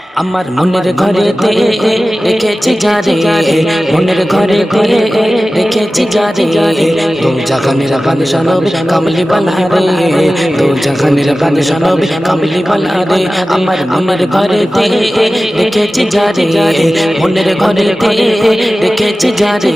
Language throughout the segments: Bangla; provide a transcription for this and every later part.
আমার মনের ঘরে রেখেছি যারে মনের ঘরে রেখেছি যারে তো জাগা মেরা বাদশা নবী কামলি বালা রে তো জাগা মেরা বাদশা নবী কামলি বালা রে আমার মনের ঘরে রেখেছি যারে মনের ঘরে রেখেছি যারে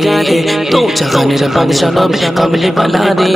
তো জাগা মেরা বাদশা নবী কামলি বালা রে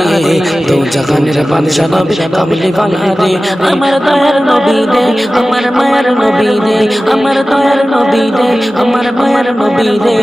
তো জাগা মেরা বাদশা নবী কামলি বালা রে আমার দয়ার নবী রে আমার মায়ার নবী রে আমার দয়ার নবী রে আমার মায়ার নবী রে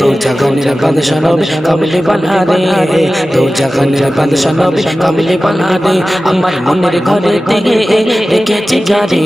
তো জাগানের বাদশা নবী কামলি বালা রে তো জাগানের বাদশা নবী কামলি বালা রে আমার মনের ঘরে থেকে রেখেছি যারে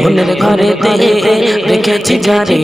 মনের ঘরে থেকে রেখেছি যারে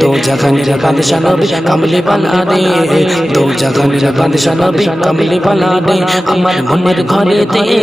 তো জাগানের বাদশা নবী কামলি বালা রে তো জাগানের বাদশা নবী কামলি বালা রে আমার মনের ঘরে থেকে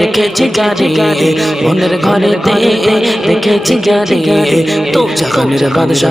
রেখেছি যারে মনের ঘরে থেকে রেখেছি যারে তো জাগানের বাদশা